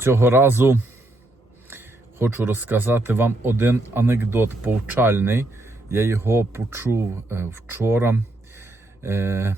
Цього разу хочу розказати вам один анекдот повчальний. Я його почув е, вчора е,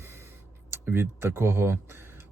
від такого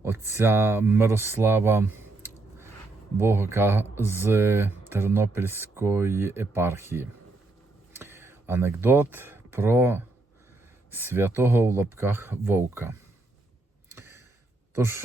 отця Мирослава Богока з Тернопільської епархії. Анекдот про святого в лапках вовка. Тож,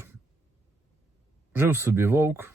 жив собі вовк.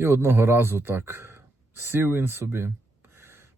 І одного разу так сів він собі,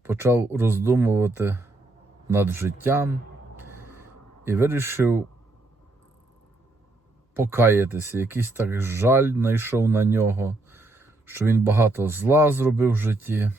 почав роздумувати над життям і вирішив покаятися. Якийсь так жаль знайшов на нього, що він багато зла зробив в житті.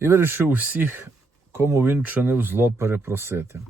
І вирішив усіх, кому він чинив зло, перепросити.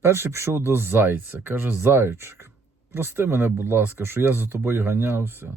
Перший пішов до зайця, каже: Зайчик, прости мене, будь ласка, що я за тобою ганявся.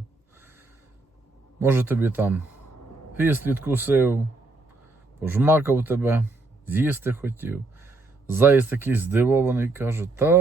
Може, тобі там хвіст відкусив, пожмакав тебе, з'їсти хотів. Заєць такий здивований каже: Та,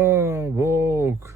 вовк,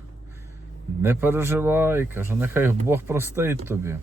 не переживай, каже, нехай Бог простить тобі.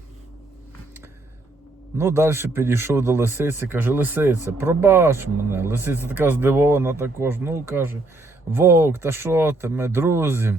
Ну, далі підійшов до лисиці, каже, лисиця, пробач мене. Лисиця така здивована також. Ну, каже, вовк, та що ти, ми друзі.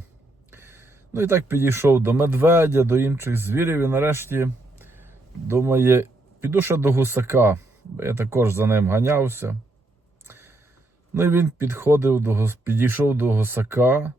Ну і так підійшов до медведя, до інших звірів, і нарешті думає, піду ще до гусака, бо я також за ним ганявся. Ну і він підходив до підійшов до гусака,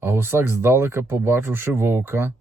а гусак здалека, побачивши вовка,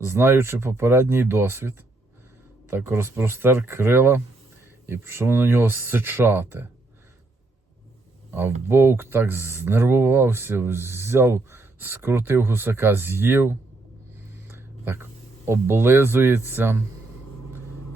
знаючи попередній досвід, так розпростер крила і почав на нього сичати. А вовк так знервувався, взяв, скрутив гусака, з'їв, так облизується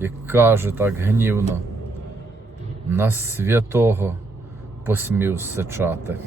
і каже так гнівно, на святого посмів сичати.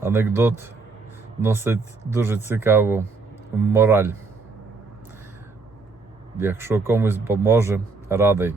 Анекдот носить дуже цікаву мораль. Якщо комусь поможе, радий.